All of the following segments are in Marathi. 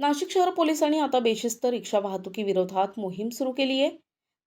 नाशिक शहर पोलिसांनी आता बेशिस्त रिक्षा वाहतुकीविरोधात मोहीम सुरू केली आहे.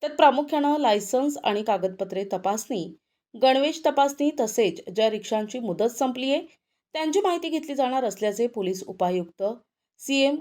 त्यात प्रामुख्यानं लायसन्स आणि कागदपत्रे तपासणी गणवेश तपासणी तसेच ज्या रिक्षांची मुदत संपली आहे त्यांची माहिती घेतली जाणार असल्याचे पोलीस उपायुक्त सी एम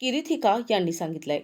किरिथिका यांनी सांगितलंय.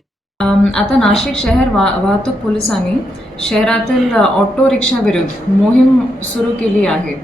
आता नाशिक शहर वा वाहतूक पोलिसांनी शहरातील अ, ऑटो रिक्षाविरुद्ध मोहीम सुरू केली आहे.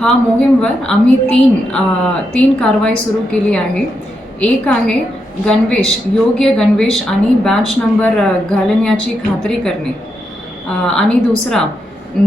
हा मोहीमवर आम्ही तीन तीन कारवाई सुरू केली आहे. एक आहे गणवेश योग्य गणवेश आणि बॅच नंबर घालण्याची खात्री करणे. आणि दुसरा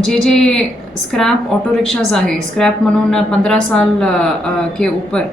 जे जे स्क्रॅप ऑटो रिक्षाज आहे स्क्रॅप म्हणून पंधरा साल के ऊपर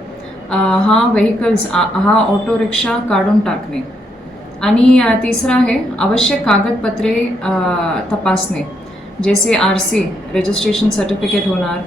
हा व्हेकल्स हा ऑटो रिक्षा काढून टाकणे. आणि तिसरा आहे आवश्यक कागदपत्रे तपासणे. जैसे आर सी रजिस्ट्रेशन सर्टिफिकेट होणार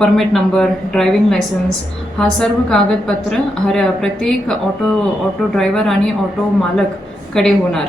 परमिट नंबर ड्रायव्हिंग लायसन्स हा सर्व कागदपत्र हर प्रत्येक ऑटो ऑटो ड्रायव्हर आणि ऑटो मालककडे होणार.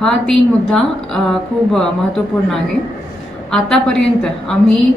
हा तीन मुद्दा खूप महत्त्वपूर्ण आहे. आतापर्यंत आम्ही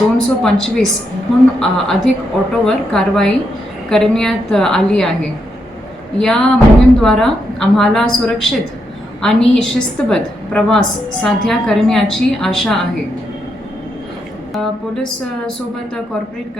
दोनशे पंचवीसहून अधिक ऑटोवर कारवाई करण्यात आली आहे. या मोहीमद्वारा आम्हाला सुरक्षित आणि शिस्तबद्ध प्रवास साध्य करण्याची आशा आहे. पोलीस सोबत कॉर्पोरेट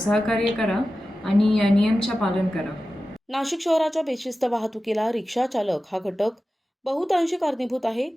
सहकार्य करा आणि नियमच्या पालन करा. नाशिक शहराच्या बेशिस्त वाहतुकीला रिक्षा चालक हा घटक बहुतांशी कारणीभूत आहे.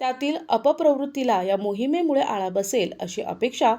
त्यातील अपप्रवृत्तीला या मोहिमेमुळे आळा बसेल अशी अपेक्षा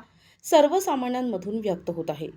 सर्वसामान्यांमधून व्यक्त होत आहे.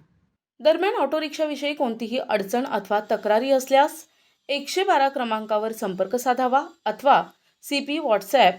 दरम्यान ऑटो रिक्षाविषयी कोणतीही अडचण अथवा तक्रारी असल्यास एकशे बारा क्रमांकावर संपर्क साधावा अथवा सी पी व्हॉट्सॲप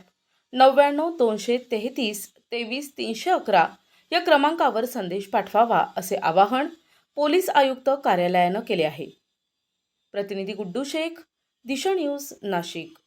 नव्याण्णव दोनशे तेहतीस तेवीस तीनशे अकरा या क्रमांकावर संदेश पाठवावा असे आवाहन पोलीस आयुक्त कार्यालयानं केले आहे. प्रतिनिधी गुड्डू शेख दिशा न्यूज नाशिक.